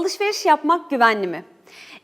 Alışveriş yapmak güvenli mi?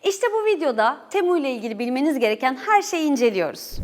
İşte bu videoda Temu ile ilgili bilmeniz gereken her şeyi inceliyoruz.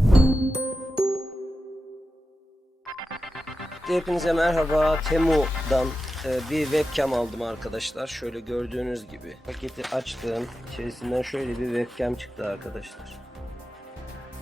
Hepinize merhaba. Temu'dan e, bir webcam aldım arkadaşlar. Şöyle gördüğünüz gibi. Paketi açtım. İçerisinden şöyle bir webcam çıktı arkadaşlar.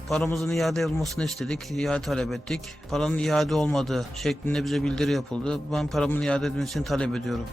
Paramızın iade olmasını istedik, iade talep ettik. Paranın iade olmadığı şeklinde bize bildiri yapıldı. Ben paramın iade edilmesini talep ediyorum.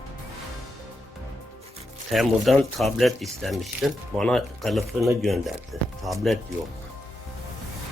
Temu'dan tablet istemiştim. Bana kılıfını gönderdi. Tablet yok.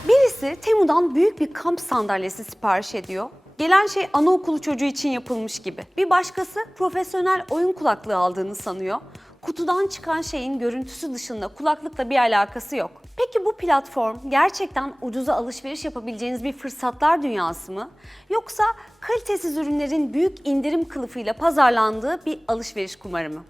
Birisi Temu'dan büyük bir kamp sandalyesi sipariş ediyor. Gelen şey anaokulu çocuğu için yapılmış gibi. Bir başkası profesyonel oyun kulaklığı aldığını sanıyor. Kutudan çıkan şeyin görüntüsü dışında kulaklıkla bir alakası yok. Peki bu platform gerçekten ucuza alışveriş yapabileceğiniz bir fırsatlar dünyası mı? Yoksa kalitesiz ürünlerin büyük indirim kılıfıyla pazarlandığı bir alışveriş kumarı mı?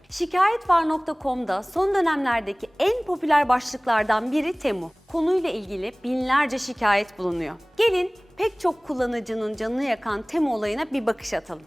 Şikayetvar.com'da son dönemlerdeki en popüler başlıklardan biri Temu. Konuyla ilgili binlerce şikayet bulunuyor. Gelin pek çok kullanıcının canını yakan Temu olayına bir bakış atalım.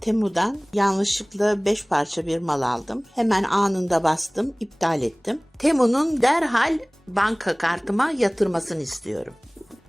Temu'dan yanlışlıkla 5 parça bir mal aldım. Hemen anında bastım, iptal ettim. Temu'nun derhal banka kartıma yatırmasını istiyorum.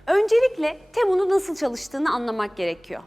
Öncelikle Temu'nun nasıl çalıştığını anlamak gerekiyor.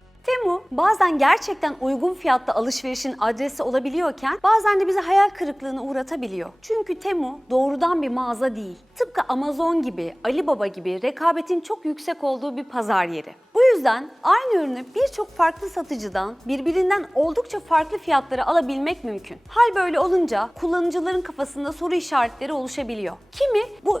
Temu bazen gerçekten uygun fiyatta alışverişin adresi olabiliyorken bazen de bizi hayal kırıklığına uğratabiliyor. Çünkü Temu doğrudan bir mağaza değil. Tıpkı Amazon gibi, Alibaba gibi rekabetin çok yüksek olduğu bir pazar yeri. Bu yüzden aynı ürünü birçok farklı satıcıdan birbirinden oldukça farklı fiyatlara alabilmek mümkün. Hal böyle olunca kullanıcıların kafasında soru işaretleri oluşabiliyor. Kimi bu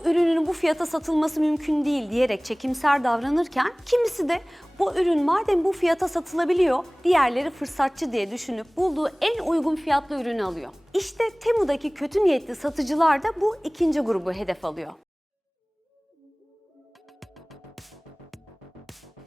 ürünün bu fiyata satılması mümkün değil diyerek çekimser davranırken kimisi de bu ürün madem bu fiyata satılabiliyor, diğerleri fırsatçı diye düşünüp bulduğu en uygun fiyatlı ürünü alıyor. İşte Temu'daki kötü niyetli satıcılar da bu ikinci grubu hedef alıyor.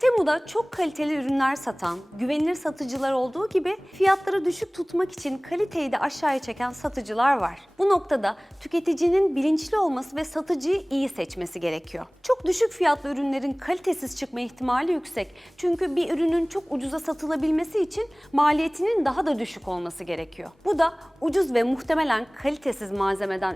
Temu'da çok kaliteli ürünler satan, güvenilir satıcılar olduğu gibi fiyatları düşük tutmak için kaliteyi de aşağıya çeken satıcılar var. Bu noktada tüketicinin bilinçli olması ve satıcıyı iyi seçmesi gerekiyor. Çok düşük fiyatlı ürünlerin kalitesiz çıkma ihtimali yüksek. Çünkü bir ürünün çok ucuza satılabilmesi için maliyetinin daha da düşük olması gerekiyor. Bu da ucuz ve muhtemelen kalitesiz malzemeden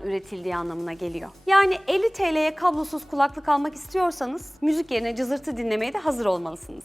üretildiği anlamına geliyor. Yani 50 TL'ye kablosuz kulaklık almak istiyorsanız müzik yerine cızırtı dinlemeye de hazır olmalısınız.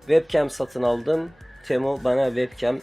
Webcam satın aldım. Temu bana webcam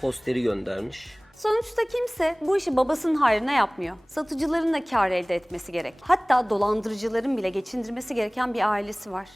posteri göndermiş. Sonuçta kimse bu işi babasının hayrına yapmıyor. Satıcıların da kar elde etmesi gerek. Hatta dolandırıcıların bile geçindirmesi gereken bir ailesi var.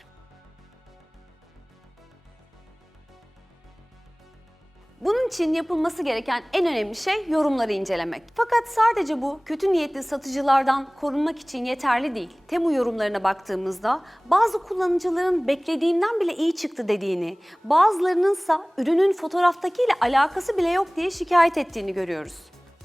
Bunun için yapılması gereken en önemli şey yorumları incelemek. Fakat sadece bu kötü niyetli satıcılardan korunmak için yeterli değil. Temu yorumlarına baktığımızda bazı kullanıcıların beklediğimden bile iyi çıktı dediğini, bazılarınınsa ürünün fotoğraftakiyle alakası bile yok diye şikayet ettiğini görüyoruz.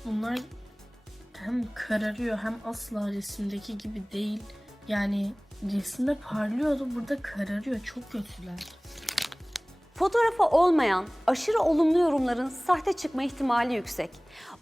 Bunlar hem kararıyor hem asla resimdeki gibi değil. Yani resimde parlıyordu burada kararıyor. Çok kötüler. Fotoğrafı olmayan, aşırı olumlu yorumların sahte çıkma ihtimali yüksek.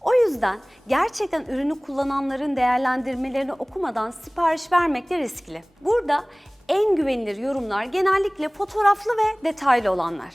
O yüzden gerçekten ürünü kullananların değerlendirmelerini okumadan sipariş vermek de riskli. Burada en güvenilir yorumlar genellikle fotoğraflı ve detaylı olanlar.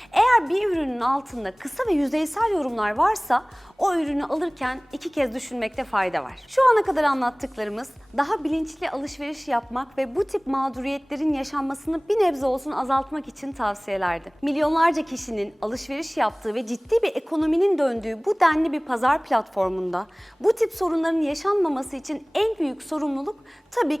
Eğer bir ürünün altında kısa ve yüzeysel yorumlar varsa o ürünü alırken iki kez düşünmekte fayda var. Şu ana kadar anlattıklarımız daha bilinçli alışveriş yapmak ve bu tip mağduriyetlerin yaşanmasını bir nebze olsun azaltmak için tavsiyelerdi. Milyonlarca kişinin alışveriş yaptığı ve ciddi bir ekonominin döndüğü bu denli bir pazar platformunda bu tip sorunların yaşanmaması için en büyük sorumluluk tabii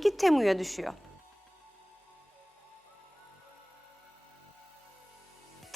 ki Temu'ya düşüyor.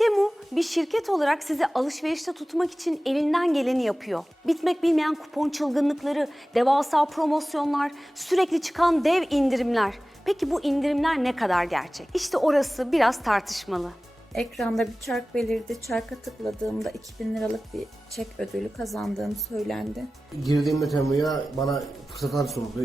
Temu bir şirket olarak sizi alışverişte tutmak için elinden geleni yapıyor. Bitmek bilmeyen kupon çılgınlıkları, devasa promosyonlar, sürekli çıkan dev indirimler. Peki bu indirimler ne kadar gerçek? İşte orası biraz tartışmalı. Ekranda bir çark belirdi. Çarka tıkladığımda 2000 liralık bir çek ödülü kazandığım söylendi. Girdiğimde Temu'ya bana fırsatlar sundu.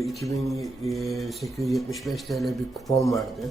2875 TL bir kupon verdi.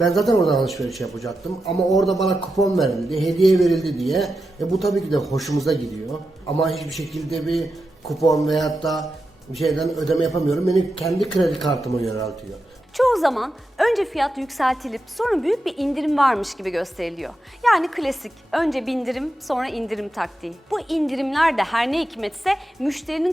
Ben zaten oradan alışveriş yapacaktım ama orada bana kupon verildi, hediye verildi diye. E bu tabii ki de hoşumuza gidiyor. Ama hiçbir şekilde bir kupon veyahut da bir şeyden ödeme yapamıyorum. Beni kendi kredi kartıma yöneltiyor. Çoğu zaman önce fiyat yükseltilip sonra büyük bir indirim varmış gibi gösteriliyor. Yani klasik önce bindirim sonra indirim taktiği. Bu indirimler de her ne hikmetse müşterinin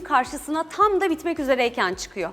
karşısına tam da bitmek üzereyken çıkıyor.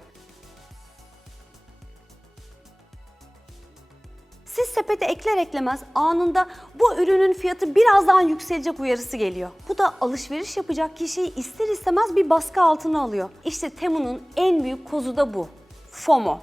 Siz sepete ekler eklemez anında bu ürünün fiyatı birazdan yükselecek uyarısı geliyor. Bu da alışveriş yapacak kişiyi ister istemez bir baskı altına alıyor. İşte Temu'nun en büyük kozu da bu. FOMO.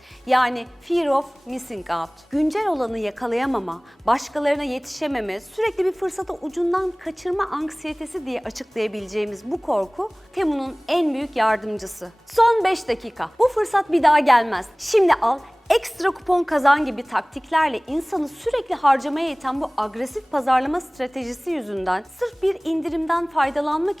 Yani Fear of Missing Out. Güncel olanı yakalayamama, başkalarına yetişememe, sürekli bir fırsatı ucundan kaçırma anksiyetesi diye açıklayabileceğimiz bu korku Temu'nun en büyük yardımcısı. Son 5 dakika. Bu fırsat bir daha gelmez. Şimdi al, ekstra kupon kazan gibi taktiklerle insanı sürekli harcamaya iten bu agresif pazarlama stratejisi yüzünden sırf bir indirimden faydalanmak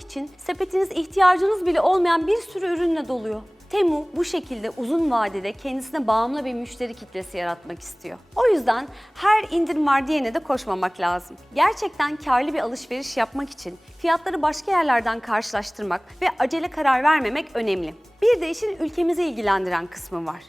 için sepetiniz ihtiyacınız bile olmayan bir sürü ürünle doluyor. Temu bu şekilde uzun vadede kendisine bağımlı bir müşteri kitlesi yaratmak istiyor. O yüzden her indirim var diyene de koşmamak lazım. Gerçekten karlı bir alışveriş yapmak için fiyatları başka yerlerden karşılaştırmak ve acele karar vermemek önemli. Bir de işin ülkemizi ilgilendiren kısmı var.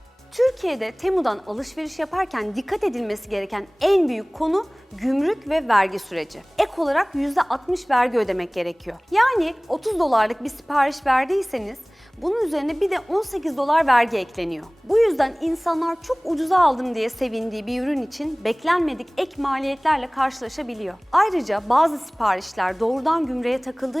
Türkiye'de Temu'dan alışveriş yaparken dikkat edilmesi gereken en büyük konu gümrük ve vergi süreci. Ek olarak %60 vergi ödemek gerekiyor. Yani 30 dolarlık bir sipariş verdiyseniz bunun üzerine bir de 18 dolar vergi ekleniyor. Bu yüzden insanlar çok ucuza aldım diye sevindiği bir ürün için beklenmedik ek maliyetlerle karşılaşabiliyor. Ayrıca bazı siparişler doğrudan gümrüğe takıldığı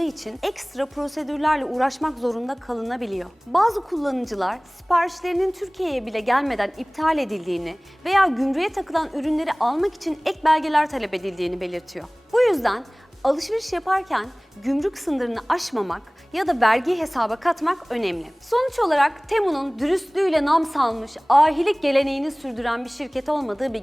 için ekstra prosedürlerle uğraşmak zorunda kalınabiliyor. Bazı kullanıcılar siparişlerinin Türkiye'ye bile gelmeden iptal edildiğini veya gümrüğe takılan ürünleri almak için ek belgeler talep edildiğini belirtiyor. Bu yüzden alışveriş yaparken gümrük sınırını aşmamak ya da vergi hesaba katmak önemli. Sonuç olarak Temu'nun dürüstlüğüyle nam salmış, ahilik geleneğini sürdüren bir şirket olmadığı bir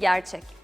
gerçek.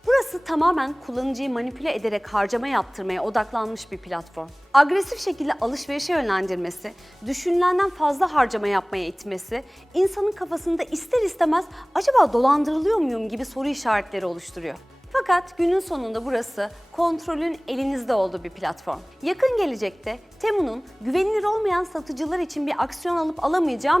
Burası tamamen kullanıcıyı manipüle ederek harcama yaptırmaya odaklanmış bir platform. Agresif şekilde alışverişe yönlendirmesi, düşünülenden fazla harcama yapmaya itmesi, insanın kafasında ister istemez acaba dolandırılıyor muyum gibi soru işaretleri oluşturuyor. Fakat günün sonunda burası kontrolün elinizde olduğu bir platform. Yakın gelecekte Temu'nun güvenilir olmayan satıcılar için bir aksiyon alıp alamayacağı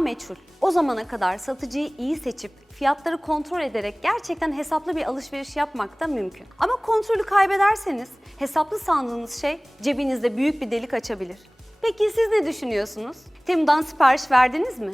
meçhul. O zamana kadar satıcıyı iyi seçip fiyatları kontrol ederek gerçekten hesaplı bir alışveriş yapmak da mümkün. Ama kontrolü kaybederseniz hesaplı sandığınız şey cebinizde büyük bir delik açabilir. Peki siz ne düşünüyorsunuz? Temu'dan sipariş verdiniz mi?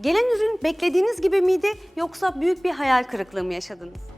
Gelen ürün beklediğiniz gibi miydi yoksa büyük bir hayal kırıklığı mı yaşadınız?